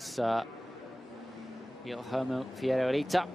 It's uh, Guillermo Fierro Eleta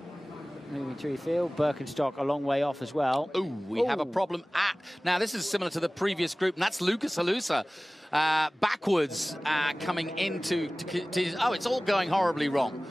moving through the field. Birkenstock a long way off as well. Oh, we Ooh. have a problem at... Now, this is similar to the previous group, and that's Lukas Halusa. Uh, backwards uh, coming into... To, to, oh, it's all going horribly wrong.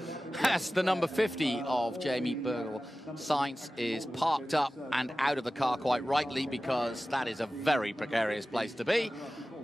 That's the number 50 of Jamie Bergel. Sainz is parked up and out of the car quite rightly because that is a very precarious place to be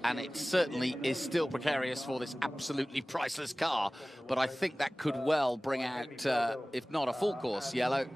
and it certainly is still precarious for this absolutely priceless car. But I think that could well bring out, uh, if not a full course yellow,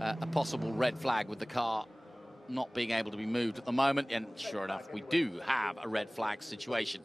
uh, a possible red flag with the car not being able to be moved at the moment. And sure enough, we do have a red flag situation.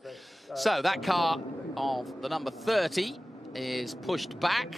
So that car of the number 30 is pushed back.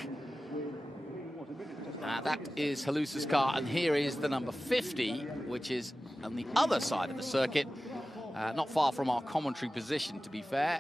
Uh, that is Halusa's car, and here is the number 50, which is on the other side of the circuit. Uh, not far from our commentary position, to be fair.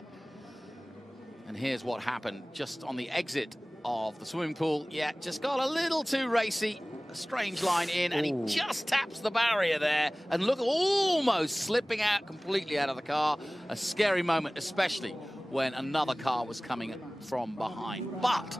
And here's what happened just on the exit of the swimming pool. Yeah, just got a little too racy. A strange line in, and Ooh. he just taps the barrier there. And look, almost slipping out completely out of the car. A scary moment, especially when another car was coming from behind. But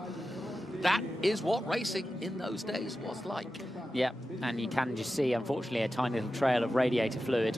that is what racing in those days was like. Yeah, and you can just see, unfortunately, a tiny little trail of radiator fluid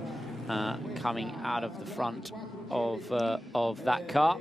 uh, coming out of the front of, uh, of that car.